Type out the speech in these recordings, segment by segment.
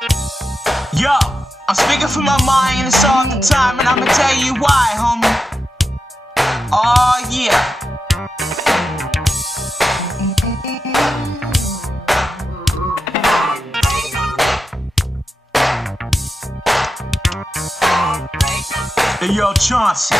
Yo, I'm speaking from my mind, it's all the time, and I'ma tell you why, homie. Oh, yeah. Hey, yo, Chauncey.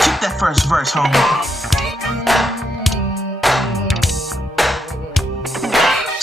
Keep that first verse, homie.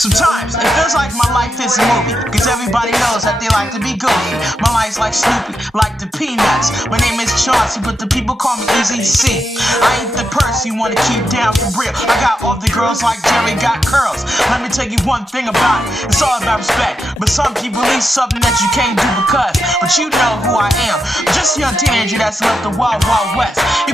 Sometimes it feels like my life is a movie, cause everybody knows that they like to be goofy. My life's like Snoopy, like the Peanuts. My name is Chauncey, but the people call me Eazy-C. I ain't the person you wanna keep down for real. I got all the girls like Jerry got curls. Let me tell you one thing about it, it's all about respect. But some people need something that you can't do because, but you know who I am. Just a young teenager that's left the wild, wild west. You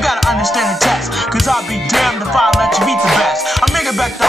gotta understand the test, cause I'll be damned if I let you beat the best. I'm bringing back the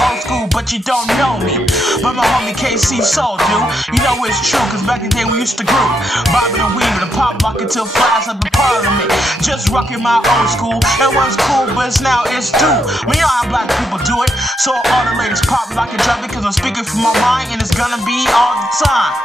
but you don't know me. But my homie KC Soul, dude. You know it's true, cause back in the day we used to groove. Bobbing and weaving and pop locking till flies up in parliament. Just rocking my old school. It was cool, but it's now it's due. We know how black people do it. So all the ladies pop lock and drop it, cause I'm speaking from my mind and it's gonna be all the time.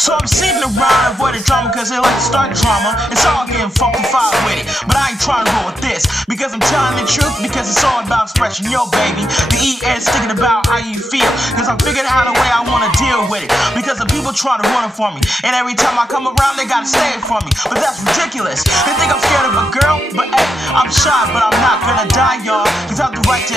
So I'm sitting around avoiding drama cause they like to start drama. It's all getting funkified with it. But I ain't trying to roll with this because I'm telling the truth because it's all about expression. Yo, baby, the E is thinking about how you feel because I'm figuring out a way I want to deal with it because the people try to run it for me. And every time I come around, they gotta stay it for me. But that's ridiculous. They think I'm scared of a girl, but hey, I'm shy, but I'm not gonna die, y'all. Cause I have the right to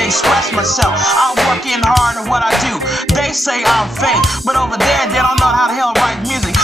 express myself. I'm working hard at what I do. They say I'm fake, but over there, they don't know how the hell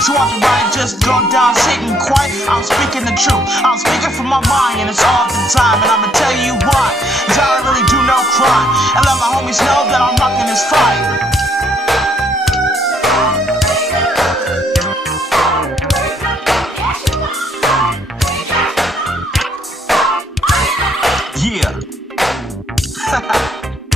So everybody just go down, sitting quiet. I'm speaking the truth. I'm speaking from my mind, and it's all the time. And I'ma tell you why. Cause I don't really do no crime. And let my homies know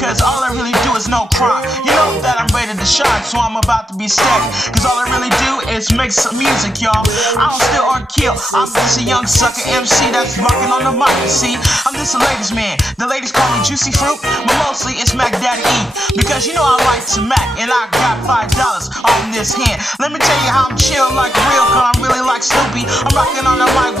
why. Because all I really do is no crime. You know that I'm ready to shine, so I'm about to be steady. Cause all I really do is make some music, y'all. I don't steal or kill. I'm just a young sucker MC that's rocking on the mic. See, I'm just a ladies man. The ladies call me Juicy Fruit, but mostly it's Mac Daddy E. Because you know I like to Mac, and I got five dollars on this hand. Let me tell you how I'm chill like real, cause I'm really like Snoopy. I'm rocking on the mic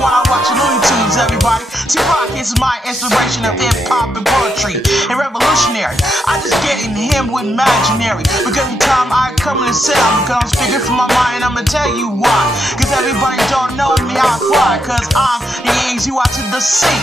while I watch Looney Tunes, everybody. Tupac is my inspiration of hip hop and poetry and revolutionary. I just get in him with imaginary because every time I come cell, because I'm speaking from my mind, I'ma tell you why. Cause everybody don't know me, I fly, cause I'm the easy watch to the sea.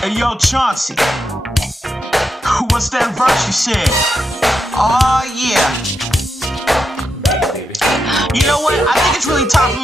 Hey yo, Chauncey. What's that verse you said? Oh yeah.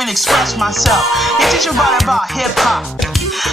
Express myself. They teach everybody about hip hop.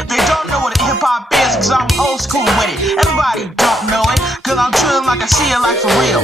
They don't know what hip hop is because I'm old school with it. Everybody don't know it because I'm chillin' like I see it like for real.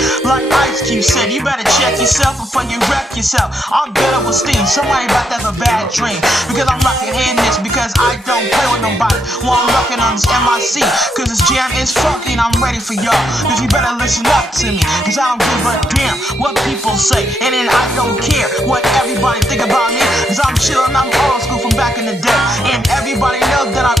Like Ice Cube said, you better check yourself before you wreck yourself. I'm better with steam. Somebody about to have a bad dream because I'm rocking in this because I don't play with nobody while I'm rocking on this MIC because this jam is funky and I'm ready for y'all. Because you better listen up to me because I don't give a damn what people say and then I don't care what everybody think about me because I'm chillin', I'm old school from back in the day and everybody knows that I'm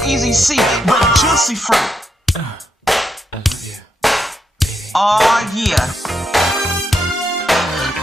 Eazy-C but juicy fruit. Oh yeah.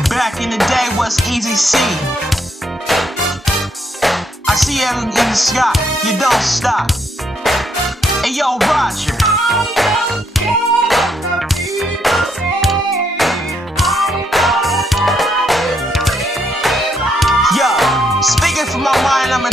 Back in the day was Eazy-C. I see you in the sky, you don't stop. Hey yo, Roger.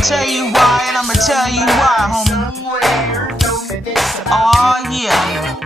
Tell you why, and I'ma tell you why, homie. Oh yeah.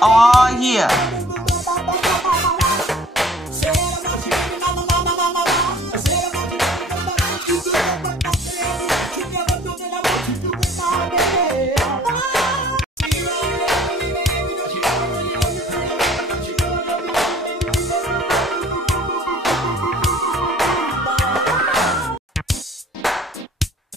Oh yeah.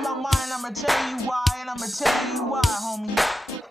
My mind, I'ma tell you why, and I'ma tell you why, homie.